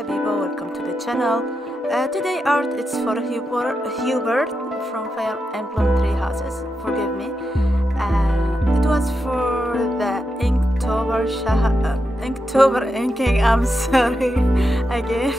Habiba, welcome to the channel. Uh, today art is for Hubert, Hubert from Fire Emblem Three Houses. Forgive me. Uh, it was for the Inktober Shah uh, Inktober inking. I'm sorry again.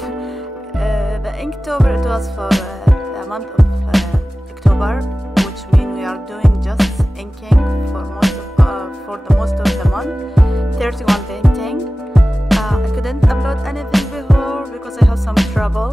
Uh, the Inktober it was for uh, the month of uh, October, which means we are doing just inking for most of, for the most of the month. 31 painting. Trouble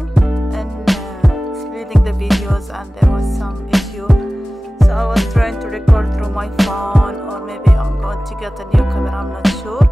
in uh, splitting the videos and there was some issue. So I was trying to record through my phone or maybe I'm going to get a new camera, I'm not sure.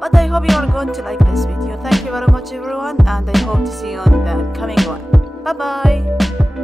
But I hope you are going to like this video. Thank you very much everyone and I hope to see you on the coming one. Bye bye.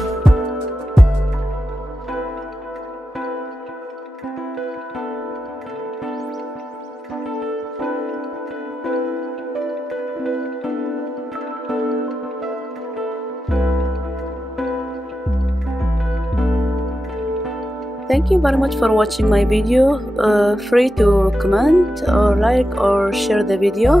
thank you very much for watching my video. Uh, free to comment or like or share the video.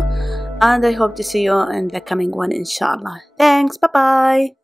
And I hope to see you in the coming one inshallah. Thanks. Bye bye